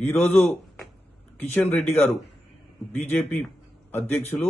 ఈరోజు కిషన్ రెడ్డి గారు బీజేపీ అధ్యక్షులు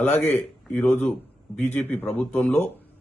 అలాగే ఈరోజు బీజేపీ ప్రభుత్వంలో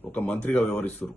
ఒక మంత్రిగా వ్యవహరిస్తారు.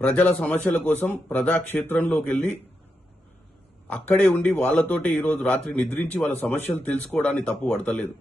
ప్రజల సమస్యల కోసం ప్రజాక్షేత్రంలోకి వెళ్ళి అక్కడే ఉండి వాళ్ళతోటి ఈరోజు రాత్రి నిద్రించి వాళ్ళ సమస్యలు తెలుసుకోవడానికి తప్పు పడతలేదు.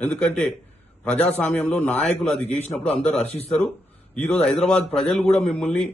ఎందుకంటే ప్రజాస్వామ్యంలో నాయకులు అది చేసినప్పుడు అందరూ హర్షిస్తారు. ఈరోజు హైదరాబాద్ ప్రజలు కూడా మిమ్మల్ని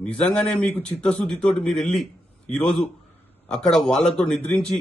నిజంగానే మీకు చిత్తశుద్ధితోటి మీరు వెళ్ళి ఈరోజు అక్కడ వాళ్ళతో నిద్రించి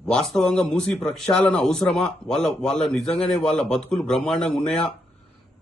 వాస్తవంగా మూసి ప్రక్షాళన అవసరమా? వాళ్ళ వాళ్ళ నిజంగానే వాళ్ళ బతుకులు బ్రహ్మాండంగా ఉన్నాయా?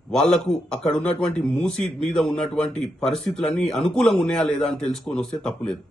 వాళ్ళకు అక్కడ ఉన్నటువంటి మూసి మీద ఉన్నటువంటి పరిస్థితులన్నీ అనుకూలంగా ఉన్నాయా లేదా అని తెలుసుకొని వస్తే తప్పులేదు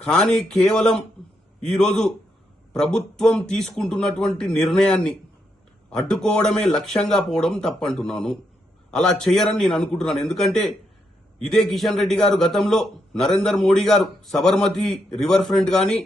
కానీ కేవలం ఈరోజు ప్రభుత్వం తీసుకుంటున్నటువంటి నిర్ణయాన్ని అడ్డుకోవడమే లక్ష్యంగా పోవడం తప్పంటున్నాను. అలా చేయరని నేను అనుకుంటున్నాను. ఎందుకంటే ఇదే కిషన్ రెడ్డి గారు గతంలో నరేందర్ మోడీ గారు సబర్మతి రివర్ ఫ్రంట్ గాని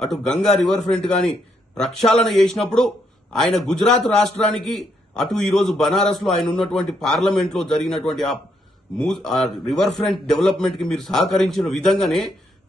అటు గంగా రివర్ ఫ్రంట్ గాని ప్రక్షాళన చేసినప్పుడు ఆయన గుజరాత్ రాష్ట్రానికి అటు ఈరోజు బనారస్లో బనారస్లో ఆయన ఉన్నటువంటి పార్లమెంట్లో జరిగినటువంటి ఆ మూ- రివర్ ఫ్రంట్ డెవలప్మెంట్కి మీరు సహకరించిన విధంగానే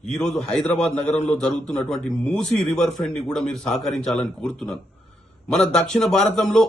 ఈరోజు హైదరాబాద్ నగరంలో జరుగుతున్నటువంటి మూసీ రివర్ ఫ్రంట్ని కూడా మీరు సహకరించాలని కోరుతున్నాను. మన దక్షిణ భారతంలో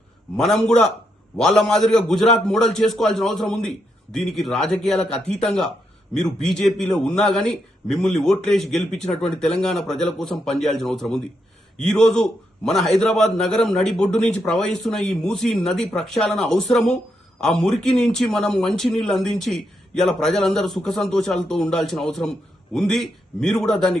మనం కూడా వాళ్ళ మాదిరిగా గుజరాత్ మోడల్ చేసుకోవాల్సిన అవసరం ఉంది. దీనికి రాజకీయాలకు అతీతంగా మీరు బీజేపీలో ఉన్నా గానీ మిమ్మల్ని ఓట్లేసి గెలిపించినటువంటి తెలంగాణ ప్రజల కోసం పనిచేయాల్సిన అవసరం ఉంది. ఈ రోజు మన హైదరాబాద్ నగరం నడిబొడ్డు నుంచి ప్రవహిస్తున్న ఈ మూసీ నది ప్రక్షాళన అవసరము. ఆ మురికి నుంచి మనం మంచి నీళ్ళు అందించి ఇలా ప్రజలందరూ సుఖ సంతోషాలతో ఉండాల్సిన అవసరం ఉంది. మీరు కూడా దాన్ని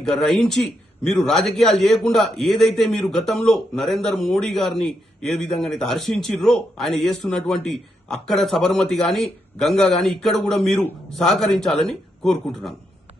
గ్రహించి మీరు రాజకీయాలు చేయకుండా ఏదైతే మీరు గతంలో నరేందర్ మోడీ గారిని ఏ విధంగా అయితే హర్షించిర్రో ఆయన చేస్తున్నటువంటి అక్కడ సబర్మతి గాని గంగా గాని ఇక్కడ కూడా మీరు సహకరించాలని కోరుకుంటున్నాను.